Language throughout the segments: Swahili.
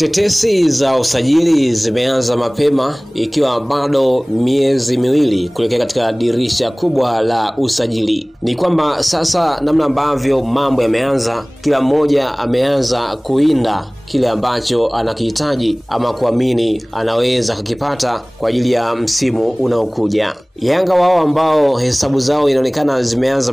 Tetesi za usajili zimeanza mapema ikiwa bado miezi miwili kuelekea katika dirisha kubwa la usajili. Ni kwamba sasa namna ambavyo mambo yameanza, kila mmoja ameanza kuinda kile ambacho anakihitaji ama kuamini anaweza kukipata kwa ajili ya msimu unaokuja. Yanga wao ambao hesabu zao inaonekana zimeanza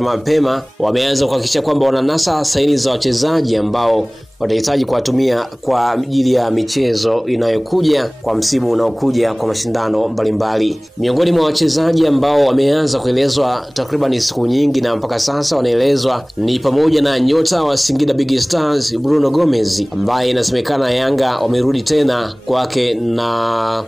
mapema, wameanza kuhakikisha kwamba wananasa saini za wachezaji ambao watahitaji kuwatumia kwa ajili ya michezo inayokuja kwa msimu unaokuja kwa mashindano mbalimbali. Miongoni mwa wachezaji ambao wameanza kuelezwa takriban siku nyingi na mpaka sasa wanaelezwa ni pamoja na nyota wa Singida Big Stars Bruno Gomez ambaye inasemekana Yanga wamerudi tena kwake na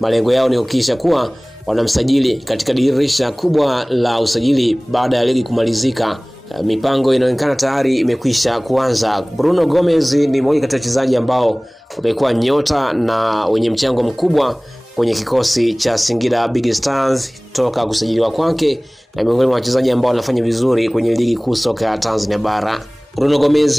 malengo yao ni kuhakikisha kuwa wanamsajili katika dirisha kubwa la usajili baada ya ligi kumalizika. Mipango inaonekana tayari imekwisha kuanza. Bruno Gomez ni mmoja kati ya wachezaji ambao wamekuwa nyota na wenye mchango mkubwa kwenye kikosi cha Singida Big Stars toka kusajiliwa kwake, na miongoni mwa wachezaji ambao wanafanya vizuri kwenye ligi kuu soka ya Tanzania bara. Bruno Gomez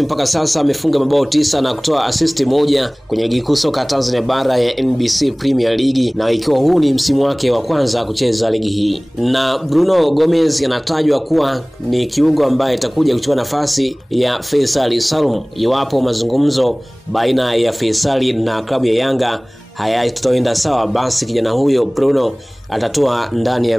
mpaka sasa amefunga mabao tisa na kutoa asisti moja kwenye ligi kuu soka Tanzania bara ya NBC Premier League, na ikiwa huu ni msimu wake wa kwanza kucheza ligi hii. Na Bruno Gomez anatajwa kuwa ni kiungo ambaye itakuja kuchukua nafasi ya Faisal Salum iwapo mazungumzo baina ya Faisal na klabu ya Yanga hayatoenda sawa, basi kijana huyo Bruno atatua ndani ya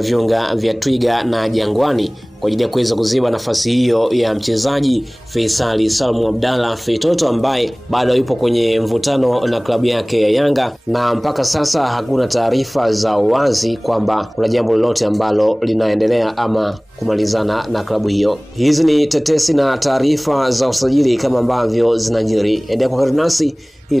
viunga vya Twiga na Jangwani kwa ajili ya kuweza kuziba nafasi hiyo ya mchezaji Faisal Salmu Abdalla Feitoto ambaye bado yupo kwenye mvutano na klabu yake ya Yanga, na mpaka sasa hakuna taarifa za uwazi kwamba kuna jambo lolote ambalo linaendelea ama kumalizana na klabu hiyo. Hizi ni tetesi na taarifa za usajili kama ambavyo zinajiri. Endelea kwa karibu nasi. Hii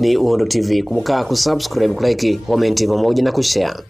ni Uhondo TV. Kumbuka kusubscribe, kulike, comment pamoja na kushare.